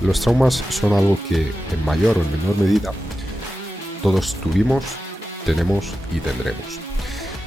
Los traumas son algo que en mayor o en menor medida todos tuvimos, tenemos y tendremos.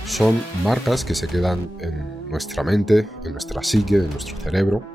Son marcas que se quedan en nuestra mente, en nuestra psique, en nuestro cerebro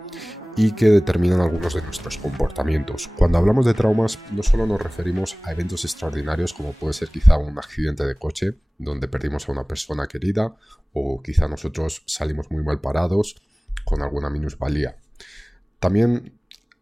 y que determinan algunos de nuestros comportamientos. Cuando hablamos de traumas no solo nos referimos a eventos extraordinarios como puede ser quizá un accidente de coche donde perdimos a una persona querida o quizá nosotros salimos muy mal parados con alguna minusvalía. También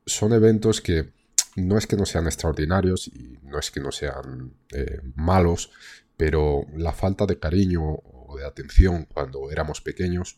son eventos que no es que no sean extraordinarios y no es que no sean eh, malos, pero la falta de cariño o de atención cuando éramos pequeños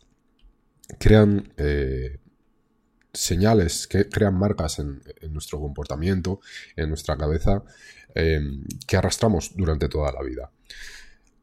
crean eh, señales, que crean marcas en, nuestro comportamiento, en nuestra cabeza, em, que arrastramos durante toda la vida.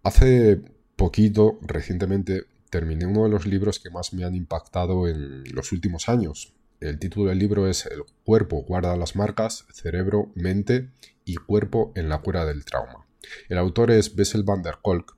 Hace poquito, recientemente, terminé uno de los libros que más me han impactado en los últimos años, el título del libro es El cuerpo guarda las marcas, cerebro, mente y cuerpo en la cura del trauma. El autor es Bessel van der Kolk,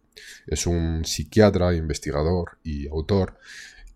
es un psiquiatra, investigador y autor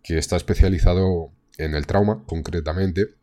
que está especializado en el trauma concretamente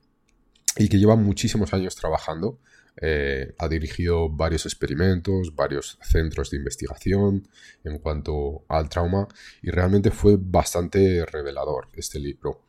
y que lleva muchísimos años trabajando eh, ha dirigido varios experimentos, varios centros de investigación en cuanto al trauma y realmente fue bastante revelador este libro.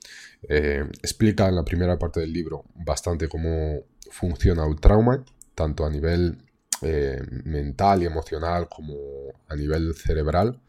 Eh, explica en la primera parte del libro bastante cómo funciona el trauma, tanto a nivel eh, mental y emocional como a nivel cerebral.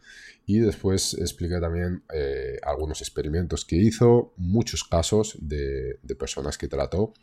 Y después explica también eh, algunos experimentos que hizo, muchos casos de, personas que trató,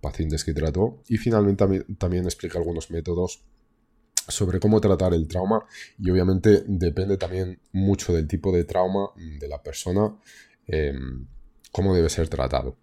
pacientes que trató, y finalmente también, explica algunos métodos sobre cómo tratar el trauma. Y obviamente depende también mucho del tipo de trauma de la persona, em, cómo debe ser tratado.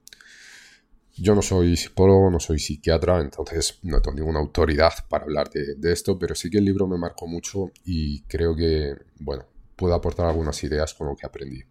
Yo no soy psicólogo, no soy psiquiatra, entonces no tengo ninguna autoridad para hablar de, esto, pero sí que el libro me marcó mucho y creo que, bueno, puedo aportar algunas ideas con lo que aprendí.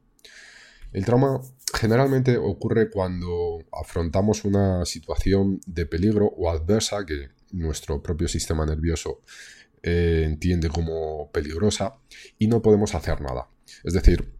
El trauma generalmente ocurre cuando afrontamos una situación de peligro o adversa que nuestro propio sistema nervioso eh, entiende como peligrosa y no podemos hacer nada. Es decir,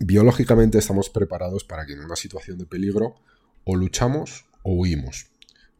biológicamente estamos preparados para que en una situación de peligro o luchamos o huimos.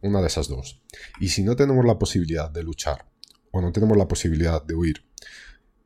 Una de esas dos. Y si no tenemos la posibilidad de luchar o no tenemos la posibilidad de huir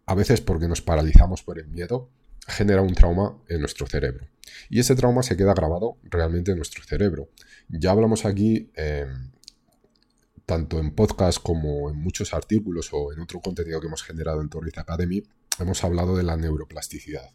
a veces porque nos paralizamos por el miedo, genera un trauma en nuestro cerebro. Y ese trauma se queda grabado realmente en nuestro cerebro. Ya hablamos aquí, em, tanto en podcast como en muchos artículos o en otro contenido que hemos generado en Torres Academy, hemos hablado de la neuroplasticidad.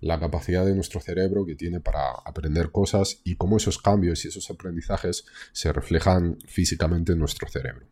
La capacidad de nuestro cerebro que tiene para aprender cosas y cómo esos cambios y esos aprendizajes se reflejan físicamente en nuestro cerebro.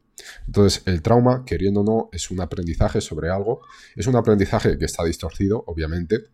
Entonces, el trauma, queriendo o no, es un aprendizaje sobre algo. Es un aprendizaje que está distorcido, obviamente,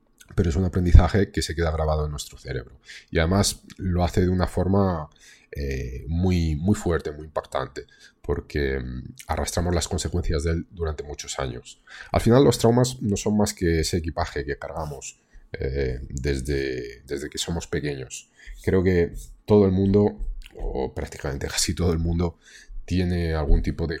pero es un aprendizaje que se queda grabado en nuestro cerebro. Y además lo hace de una forma eh, muy, muy fuerte, muy impactante, porque mm, arrastramos las consecuencias de él durante muchos años. Al final los traumas no son más que ese equipaje que cargamos eh, desde, desde que somos pequeños. Creo que todo el mundo, o prácticamente casi todo el mundo, tiene algún tipo de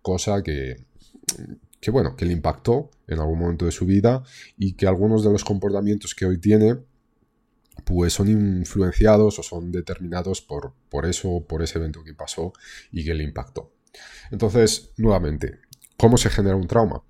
cosa que, que, bueno, que le impactó en algún momento de su vida y que algunos de los comportamientos que hoy tiene pues son influenciados o son determinados por, por eso, por ese evento que pasó y que le impactó. Entonces, nuevamente, ¿cómo se genera un trauma?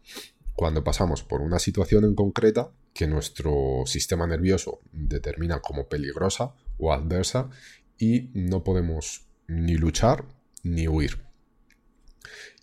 Cuando pasamos por una situación en concreta que nuestro sistema nervioso determina como peligrosa o adversa y no podemos ni luchar ni huir.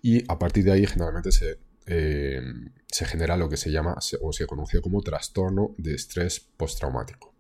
Y a partir de ahí generalmente se, eh, se genera lo que se llama o se conoce como trastorno de estrés postraumático.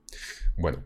Bueno,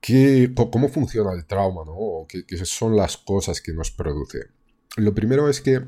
¿qué, ¿cómo funciona el trauma? ¿no? ¿Qué, son las cosas que nos produce? lo primero es que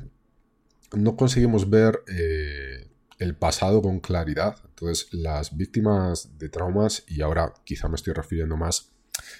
no conseguimos ver eh, el pasado con claridad. Entonces, las víctimas de traumas, y ahora quizá me estoy refiriendo más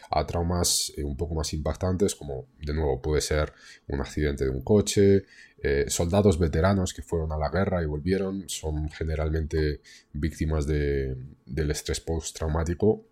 a traumas eh, un poco más impactantes, como de nuevo puede ser un accidente de un coche, eh, soldados veteranos que fueron a la guerra y volvieron, son generalmente víctimas del estrés postraumático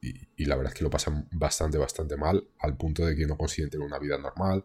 y, y, la verdad es que lo pasan bastante, bastante mal, al punto de que no consiguen tener una vida normal.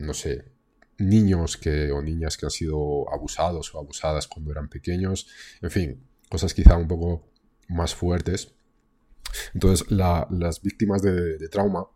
no sé, niños que, o niñas que han sido abusados o abusadas cuando eran pequeños, en fin, cosas quizá un poco más fuertes. Entonces, las víctimas de, trauma,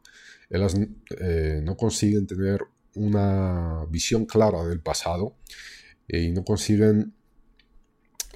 eh, no consiguen tener una visión clara del pasado eh, y no consiguen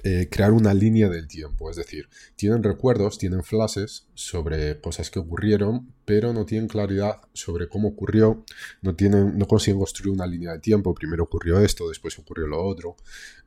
eh, crear una línea del tiempo. Es decir, tienen recuerdos, tienen flashes sobre cosas que ocurrieron, pero no tienen claridad sobre cómo ocurrió, no, tienen, no consiguen construir una línea de tiempo. Primero ocurrió esto, después ocurrió lo otro.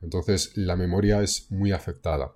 Entonces la memoria es muy afectada.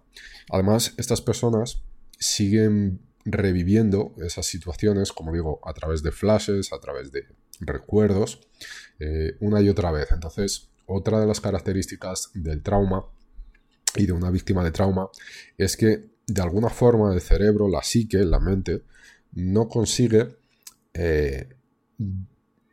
Además, estas personas siguen reviviendo esas situaciones, como digo, a través de flashes, a través de recuerdos, eh, una y otra vez. Entonces, otra de las características del trauma y de una víctima de trauma es que de alguna forma el cerebro, la psique, la mente, no consigue eh,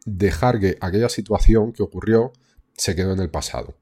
dejar que aquella situación que ocurrió se quedó en el pasado.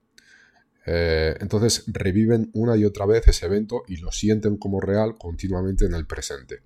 Eh, entonces reviven una y otra vez ese evento y lo sienten como real continuamente en el presente.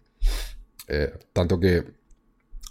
Eh, tanto que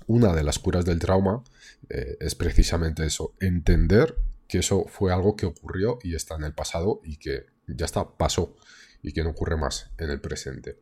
una de las curas del trauma es precisamente eso, entender que eso fue algo que ocurrió y está en el pasado y que ya está, pasó y que no ocurre más en el presente.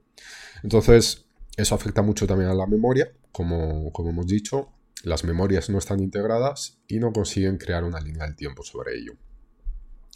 Entonces, eso afecta mucho también a la memoria, como, como hemos dicho, las memorias no están integradas y no consiguen crear una línea del tiempo sobre ello.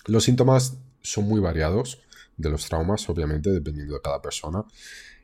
Los síntomas son muy variados de los traumas, obviamente, dependiendo de cada persona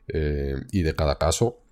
eh, y de cada caso.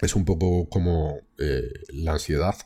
Es un poco como eh, la ansiedad,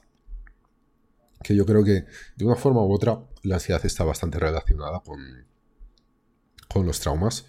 que yo creo que de una forma u otra la ansiedad está bastante relacionada con, con los traumas.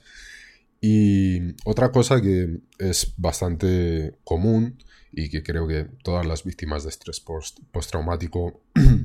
Y otra cosa que es bastante común y que creo que todas las víctimas de estrés postraumático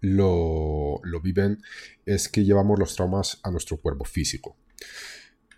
lo, lo, viven es que llevamos los traumas a nuestro cuerpo físico.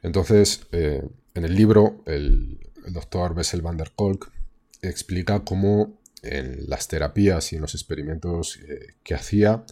Entonces, eh, en el libro, el, doctor Bessel van der Kolk explica cómo en las terapias y en los experimentos eh, que hacía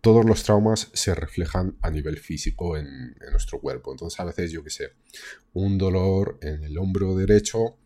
todos los traumas se reflejan a nivel físico en, nuestro cuerpo. Entonces a veces, yo qué sé, un dolor en el hombro derecho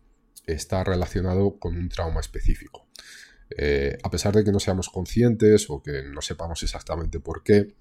está relacionado con un trauma específico. Eh, a pesar de que no seamos conscientes o que no sepamos exactamente por qué,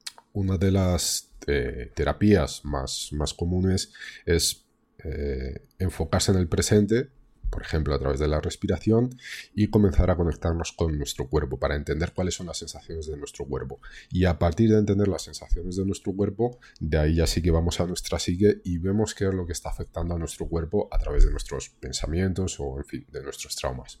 una de las eh, terapías más, más, comunes es eh, enfocarse en el presente por ejemplo a través de la respiración, y comenzar a conectarnos con nuestro cuerpo para entender cuáles son las sensaciones de nuestro cuerpo. Y a partir de entender las sensaciones de nuestro cuerpo, de ahí ya sí que vamos a nuestra psique y vemos qué es lo que está afectando a nuestro cuerpo a través de nuestros pensamientos o, en fin, de nuestros traumas.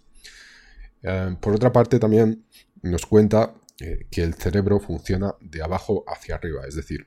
Eh, por otra parte, también nos cuenta eh, que el cerebro funciona de abajo hacia arriba, es decir,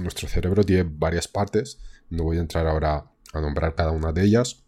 nuestro cerebro tiene varias partes, no voy a entrar ahora a nombrar cada una de ellas,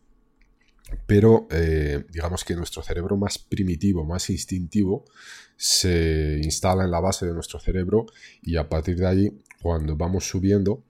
pero eh, digamos que nuestro cerebro más primitivo, más instintivo, se instala en la base de nuestro cerebro y a partir de ahí, cuando vamos subiendo,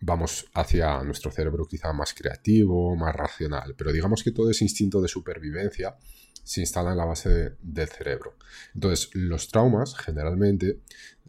vamos hacia nuestro cerebro quizá más creativo, más racional, pero digamos que todo ese instinto de supervivencia se instala en la base del cerebro. Entonces, los traumas generalmente,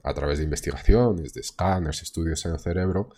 a través de investigaciones, de escáneres, estudios en el cerebro,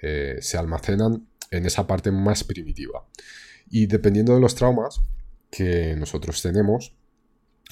eh, se almacenan en esa parte más primitiva. Y dependiendo de los traumas que nosotros tenemos,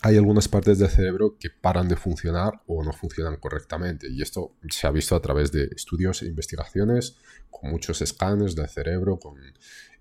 hay algunas partes del cerebro que paran de funcionar o no funcionan correctamente. Y esto se ha visto a través de estudios e investigaciones, con muchos escáneres del cerebro, con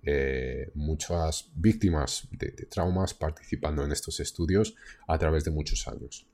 eh, muchas víctimas de, traumas participando en estos estudios a través de muchos años.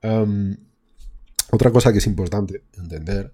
Em, otra cosa que es importante entender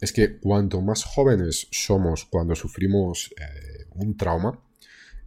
es que cuanto más jóvenes somos cuando sufrimos eh, un trauma,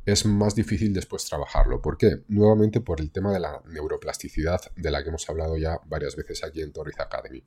es más difícil después trabajarlo. ¿Por qué? Nuevamente por el tema de la neuroplasticidad de la que hemos hablado ya varias veces aquí en Torres Academy.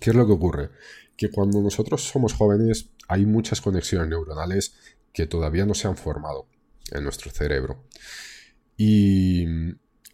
¿Qué es lo que ocurre? Que cuando nosotros somos jóvenes hay muchas conexiones neuronales que todavía no se han formado en nuestro cerebro. Y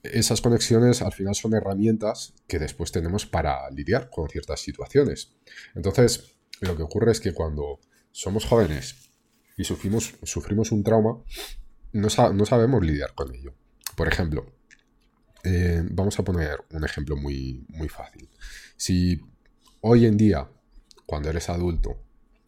esas conexiones al final son herramientas que después tenemos para lidiar con ciertas situaciones. Entonces, lo que ocurre es que cuando somos jóvenes y sufrimos, sufrimos un trauma, no, sabemos lidiar con ello. Por ejemplo, eh, vamos a poner un ejemplo muy, muy fácil. Si hoy en día, cuando eres adulto,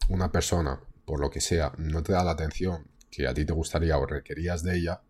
una persona, por lo que sea, no te da la atención que a ti te gustaría o requerías de ella,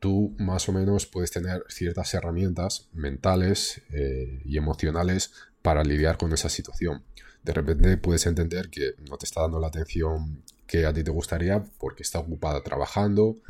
tú más o menos puedes tener ciertas herramientas mentales eh, y emocionales para lidiar con esa situación. De repente puedes entender que no te está dando la atención que a ti te gustaría porque está ocupada trabajando,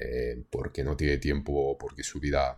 eh, porque no tiene tiempo, porque su vida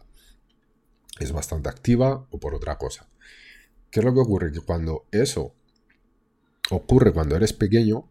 es bastante activa o por otra cosa. ¿Qué es lo que ocurre? Que cuando eso ocurre cuando eres pequeño,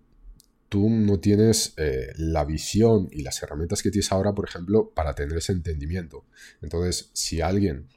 tú no tienes eh, la visión y las herramientas que tienes ahora, por ejemplo, para tener ese entendimiento. Entonces, si alguien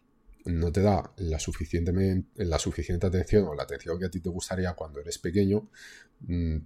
no te da la, la suficiente atención o la atención que a ti te gustaría cuando eres pequeño, mm,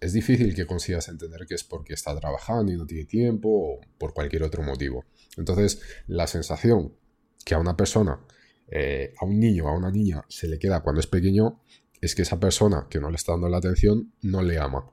es difícil que consigas entender que es porque está trabajando y no tiene tiempo o por cualquier otro motivo. Entonces, la sensación que a una persona, eh, a un niño, a una niña, se le queda cuando es pequeño, es que esa persona que no le está dando la atención no le ama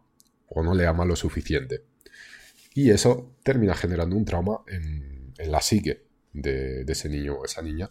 o no le ama lo suficiente. Y eso termina generando un trauma en, la psique de, ese niño o esa niña.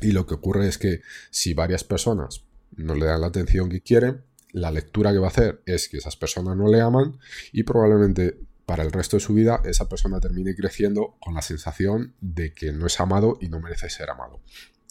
Y lo que ocurre es que si varias personas no le dan la atención que quieren, la lectura que va a hacer es que esas personas no le aman y probablemente para el resto de su vida esa persona termine creciendo con la sensación de que no es amado y no merece ser amado.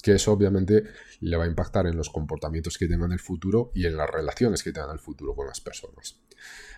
Que eso obviamente le va a impactar en los comportamientos que tenga en el futuro y en las relaciones que tenga en el futuro con las personas.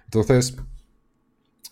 Entonces,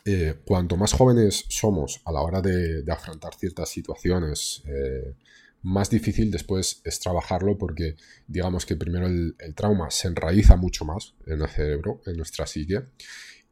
eh, cuanto más jóvenes somos a la hora de, afrontar ciertas situaciones, eh, más difícil después es trabajarlo porque digamos que primero el, trauma se enraiza mucho más en el cerebro, en nuestra psique,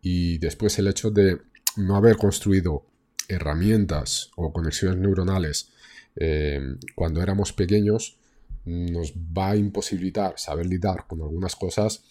y después el hecho de no haber construido herramientas o conexiones neuronales eh, cuando éramos pequeños nos va a imposibilitar saber lidiar con algunas cosas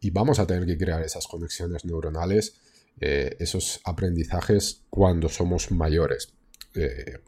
y vamos a tener que crear esas conexiones neuronales, eh, esos aprendizajes cuando somos mayores. Eh,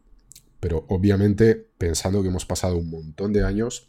pero obviamente pensando que hemos pasado un montón de años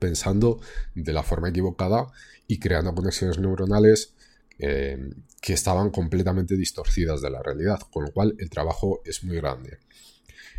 pensando de la forma equivocada y creando conexiones neuronales eh, que estaban completamente distorcidas de la realidad, con lo cual el trabajo es muy grande.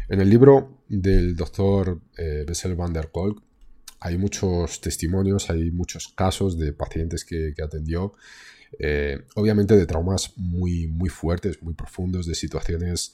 En el libro del doctor Bessel van der Kolk hay muchos testimonios, hay muchos casos de pacientes que, atendió, eh, obviamente de traumas muy, muy fuertes, muy profundos, de situaciones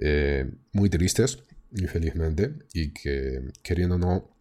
eh, muy tristes, infelizmente, y que queriendo o no,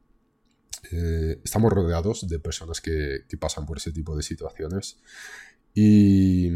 eh, estamos rodeados de personas que, pasan por ese tipo de situaciones y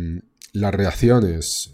las reacciones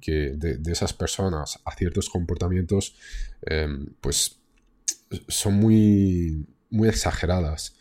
que de, esas personas a ciertos comportamientos pues son muy muy exageradas.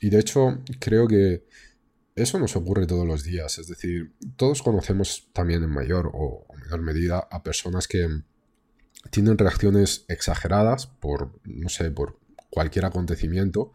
Y de hecho, creo que eso nos ocurre todos los días. Es decir, todos conocemos también en mayor o, menor medida a personas que tienen reacciones exageradas por, no sé, por cualquier acontecimiento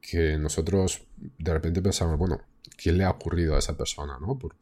que nosotros de repente pensamos, bueno, ¿qué le ha ocurrido a esa persona, no? Por,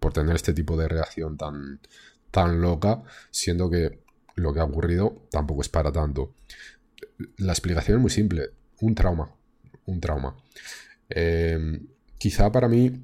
por tener este tipo de reacción tan, tan loca, siendo que lo que ha ocurrido tampoco es para tanto la explicación es muy simple. Un trauma. Un trauma. Eh, quizá para mí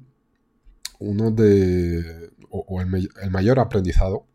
uno de... o, el, mayor aprendizado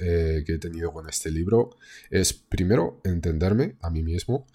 eh, que he tenido con este libro es primero entenderme a mí mismo.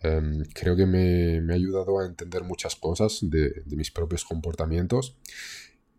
Em, creo que me, ha ayudado a entender muchas cosas de, mis propios comportamientos.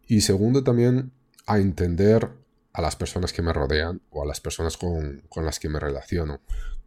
Y segundo también a entender a las personas que me rodean o a las personas con, con las que me relaciono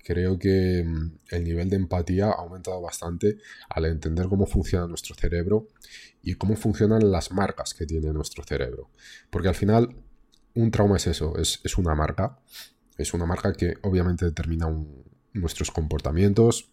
creo que mm, el nivel de empatía ha aumentado bastante al entender cómo funciona nuestro cerebro y cómo funcionan las marcas que tiene nuestro cerebro. Porque al final, un trauma es eso, es, una marca. Es una marca que obviamente determina nuestros comportamientos,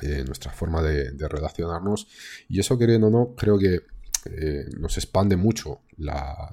eh, nuestra forma de, relacionarnos. Y eso, queriendo o no, creo que eh, nos expande mucho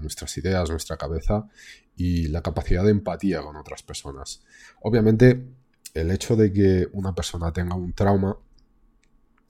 nuestras ideas, nuestra cabeza y la capacidad de empatía con otras personas. Obviamente, el hecho de que una persona tenga un trauma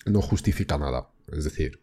no justifica nada. Es decir,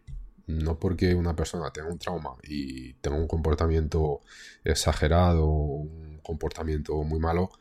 no porque una persona tenga un trauma y tenga un comportamiento exagerado, un comportamiento muy malo,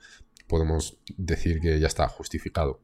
podemos decir que ya está justificado.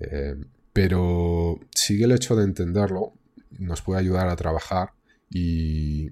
Eh, pero sigue el hecho de entenderlo, nos puede ayudar a trabajar y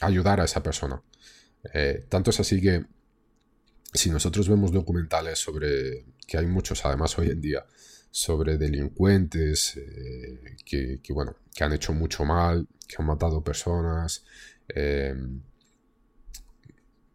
ayudar a esa persona. Eh, tanto es así que si nosotros vemos documentales sobre, que hay muchos además hoy en día, sobre delincuentes eh, que, bueno, que han hecho mucho mal, que han matado personas, eh,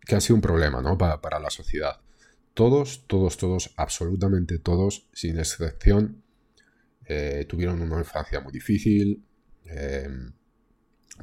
que ha sido un problema ¿no? para, la sociedad. Todos, todos, todos, absolutamente todos, sin excepción, eh, tuvieron una infancia muy difícil,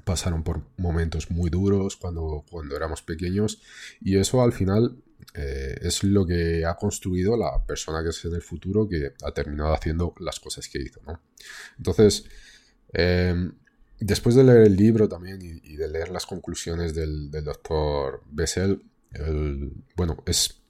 pasaron por momentos muy duros cuando, cuando éramos pequeños y eso al final eh, es lo que ha construido la persona que es en el futuro que ha terminado haciendo las cosas que hizo. Entonces, em, después de leer el libro también y, de leer las conclusiones del, doctor Bessel, bueno, es,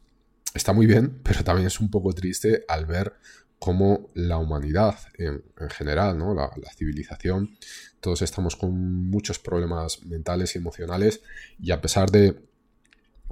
está muy bien, pero también es un poco triste al ver cómo la humanidad en, general, ¿no? la, civilización, todos estamos con muchos problemas mentales y emocionales y a pesar de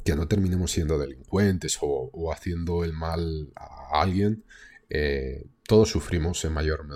que no terminemos siendo delincuentes o, haciendo el mal a alguien, eh, todos sufrimos en mayor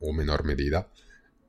o menor medida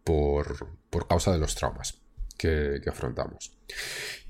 por, causa de los traumas que, afrontamos.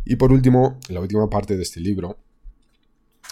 Y por último, la última parte de este libro,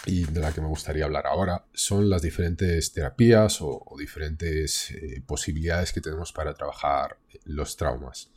y de la que me gustaría hablar ahora, son las diferentes terapias o, diferentes eh, posibilidades que tenemos para trabajar los traumas.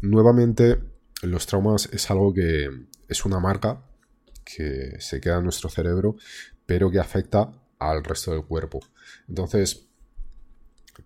Nuevamente, los traumas es algo que es una marca que se queda en nuestro cerebro, pero que afecta al resto del cuerpo. Entonces,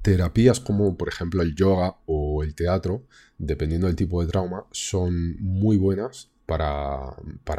terapias como por ejemplo el yoga o el teatro, dependiendo del tipo de trauma, son muy buenas para,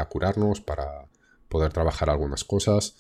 curarnos, para poder trabajar algunas cosas,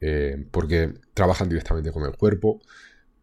eh, porque trabajan directamente con el cuerpo.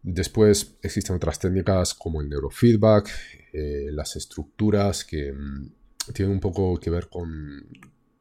Después existen otras técnicas como el neurofeedback, eh, las estructuras que mm, tienen un poco que ver con,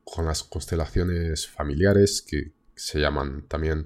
con las constelaciones familiares, que se llaman también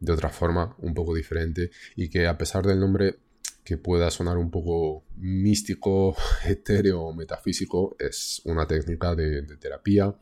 de otra forma, un poco diferente, y que a pesar del nombre que pueda sonar un poco místico, etéreo o metafísico, es una técnica de, terapia.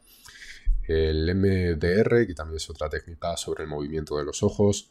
El MDR, que también es otra técnica sobre el movimiento de los ojos,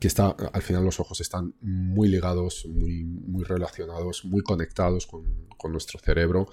que está, al final los ojos están muy ligados, muy, muy relacionados, muy conectados con, con nuestro cerebro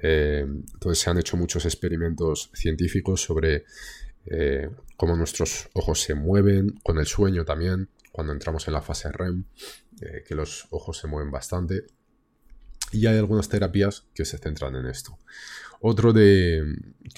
eh, entonces se han hecho muchos experimentos científicos sobre eh, cómo nuestros ojos se mueven, con el sueño también, cuando entramos en la fase REM, eh, que los ojos se mueven bastante. Y hay algunas terapias que se centran en esto. Otro de,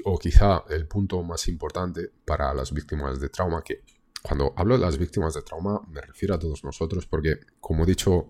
o quizá el punto más importante para las víctimas de trauma, que cuando hablo de las víctimas de trauma me refiero a todos nosotros, porque como he dicho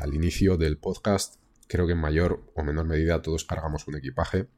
al inicio del podcast, creo que en mayor o menor medida todos cargamos un equipaje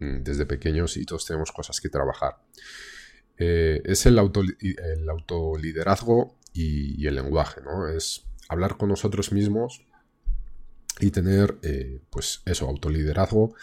mm, desde pequeños y todos tenemos cosas que trabajar. Eh, es el, auto, el autoliderazgo y, el lenguaje, ¿no? Es hablar con nosotros mismos y tener, eh, pues eso, autoliderazgo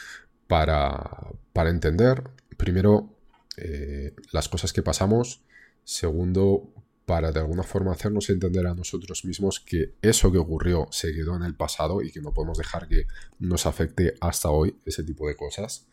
para, para entender, primero, eh, las cosas que pasamos, segundo, para de alguna forma hacernos entender a nosotros mismos que eso que ocurrió se quedó en el pasado y que no podemos dejar que nos afecte hasta hoy ese tipo de cosas.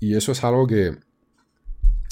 Y eso es algo que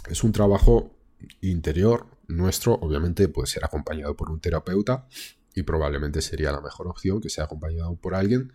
es un trabajo interior nuestro, obviamente puede ser acompañado por un terapeuta y probablemente sería la mejor opción que sea acompañado por alguien,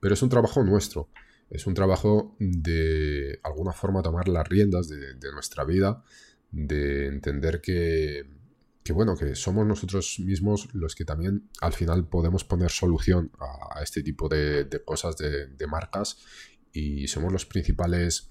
pero es un trabajo nuestro, es un trabajo de alguna forma tomar las riendas de, de nuestra vida, de entender que que bueno, que somos nosotros mismos los que también al final podemos poner solución a, este tipo de, cosas, de, marcas, y somos los principales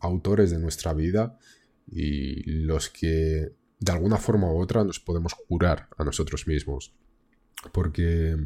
autores de nuestra vida y los que de alguna forma u otra nos podemos curar a nosotros mismos. Porque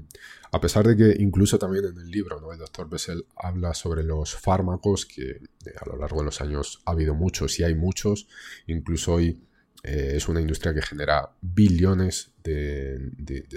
a pesar de que incluso también en el libro ¿no? el doctor Bessel habla sobre los fármacos, que eh, a lo largo de los años ha habido muchos y hay muchos, incluso hoy eh, es una industria que genera billones de,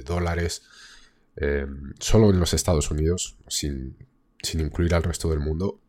dólares eh, solo en los Estados Unidos, sin, incluir al resto del mundo.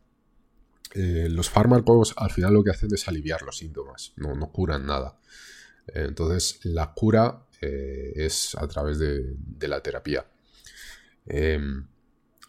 Eh, los fármacos al final lo que hacen es aliviar los síntomas, no, no curan nada. entonces la cura es a través de, la terapia.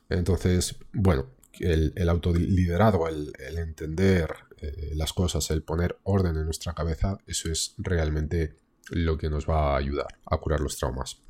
entonces, bueno, el, el autoliderazgo, el, entender eh, las cosas, el poner orden en nuestra cabeza, eso es realmente lo que nos va a ayudar a curar los traumas.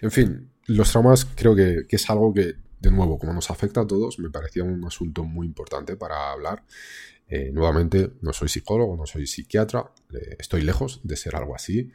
En fin, los traumas creo que, es algo que, de nuevo, como nos afecta a todos, me parecía un asunto muy importante para hablar. Eh, nuevamente, no soy psicólogo, no soy psiquiatra, eh, estoy lejos de ser algo así.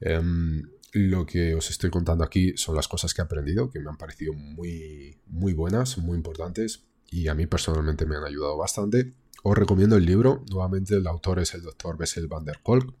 Em, lo que os estoy contando aquí son las cosas que he aprendido, que me han parecido muy, muy buenas, muy importantes y a mí personalmente me han ayudado bastante. Os recomiendo el libro, nuevamente el autor es el doctor Bessel van der Kolk.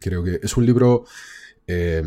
Creo que es un libro eh,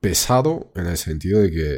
pesado en el sentido de que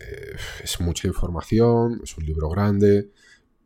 eh, es mucha información, es un libro grande,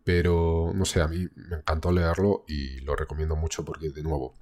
pero no sé, a mí me encantó leerlo y lo recomiendo mucho porque de nuevo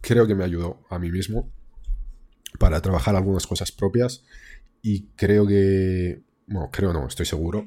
creo que me ayudó a mí mismo para trabajar algunas cosas propias y creo que, bueno, creo no, estoy seguro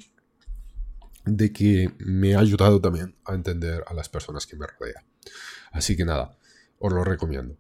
de que me ha ayudado también a entender a las personas que me rodean. Así que nada, os lo recomiendo.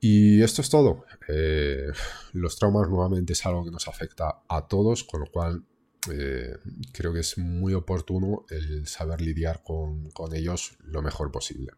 Y esto es todo. Eh, los traumas nuevamente es algo que nos afecta a todos, con lo cual eh, creo que es muy oportuno el saber lidiar con, ellos lo mejor posible.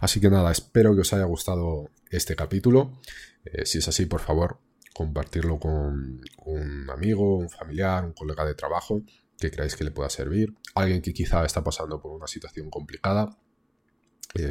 Así que nada, espero que os haya gustado este capítulo. Eh, si es así, por favor, compartirlo con un amigo, un familiar, un colega de trabajo que creáis que le pueda servir, alguien que quizá está pasando por una situación complicada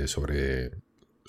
sobre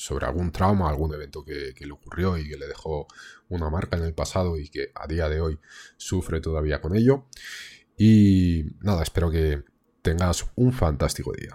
sobre algún trauma, algún evento que, le ocurrió y que le dejó una marca en el pasado y que a día de hoy sufre todavía con ello. Y nada, espero que tengas un fantástico día.